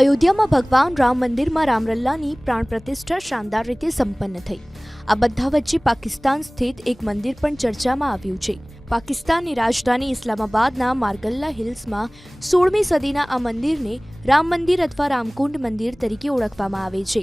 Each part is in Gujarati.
અયોધ્યામાં ભગવાન રામ મંદિરમાં રામલલ્લાની પ્રાણ પ્રતિષ્ઠા શાનદાર રીતે સંપન્ન થઈ. આ બધા વચ્ચે પાકિસ્તાન સ્થિત એક મંદિર પણ ચર્ચામાં આવ્યું છે. પાકિસ્તાનની રાજધાની ઇસ્લામાબાદના માર્ગલ્લા હિલ્સમાં સોળમી સદીના આ મંદિરને રામ મંદિર અથવા રામકુંડ મંદિર તરીકે ઓળખવામાં આવે છે.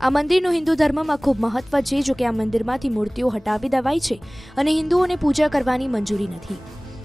આ મંદિરનું હિન્દુ ધર્મમાં ખૂબ મહત્વ છે, જોકે આ મંદિરમાંથી મૂર્તિઓ હટાવી દેવાય છે અને હિન્દુઓને પૂજા કરવાની મંજૂરી નથી.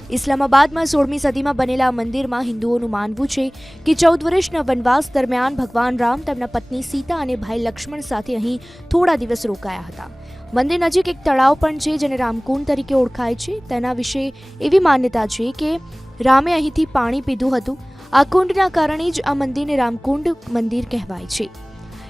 ઇસ્લામાબાદમાં સોળમી સદીમાં બનેલા મંદિરમાં હિન્દુઓનું માનવું છે કે ચૌદ વર્ષના વનવાસ દરમિયાન ભગવાન રામ તેમના પત્ની સીતા અને ભાઈ લક્ષ્મણ સાથે અહીં થોડા દિવસ રોકાયા હતા. મંદિર નજીક એક તળાવ પણ છે જેને રામકુંડ તરીકે ઓળખાય છે. તેના વિશે એવી માન્યતા છે કે રામે અહીંથી પાણી પીધું હતું. આ કુંડના કારણે જ આ મંદિરને રામકુંડ મંદિર કહેવાય છે.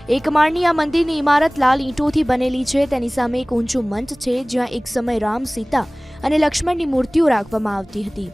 એક માળની આ મંદિરની ઇમારત લાલ ઈંટોથી બનેલી છે. તેની સામે એક ઊંચું મંચ છે, જ્યાં એક સમય રામ, સીતા અને લક્ષ્મણની મૂર્તિઓ રાખવામાં આવતી હતી.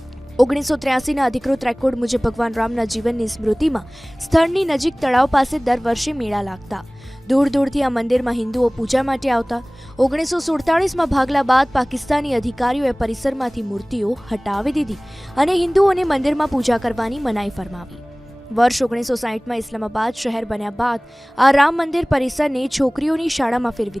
ઓગણીસો ત્ર્યાસીના અધિકૃત રેકોર્ડ મુજબ ભગવાન રામના જીવનની સ્મૃતિમાં સ્થળની નજીક તળાવ પાસે દર વર્ષે મેળા લાગતા. દૂર દૂરથી આ મંદિરમાં હિન્દુઓ પૂજા માટે આવતા. ઓગણીસો સુડતાળીસમાં ભાગલા બાદ પાકિસ્તાની અધિકારીઓએ પરિસરમાંથી મૂર્તિઓ હટાવી દીધી અને હિન્દુઓને મંદિરમાં પૂજા કરવાની મનાઈ ફરમાવી. વર્ષ ઓગણીસો સાહીઠમાં ઇસ્લામાબાદ શહેર બન્યા બાદ આ રામ મંદિર પરિસરને છોકરીઓની શાળામાં ફેરવી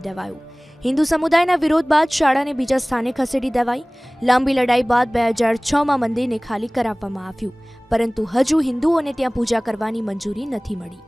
દેવાયું. હિન્દુ સમુદાયના વિરોધ બાદ શાળાને બીજા સ્થાને ખસેડી દેવાઈ. લાંબી લડાઈ બાદ બે હજાર છમાં મંદિરને ખાલી કરાવવામાં આવ્યું. પરંતુ હજુ હિન્દુઓને ત્યાં પૂજા કરવાની મંજૂરી નથી મળી.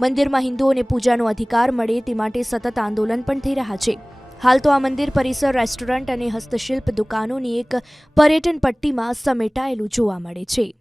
મંદિરમાં હિન્દુઓને પૂજાનો અધિકાર મળે તે માટે સતત આંદોલન પણ થઈ રહ્યા છે. હાલ તો આ મંદિર પરિસર રેસ્ટોરન્ટ અને હસ્તશિલ્પ દુકાનોની એક પર્યટન પટ્ટીમાં સમેટાયેલું જોવા મળે છે.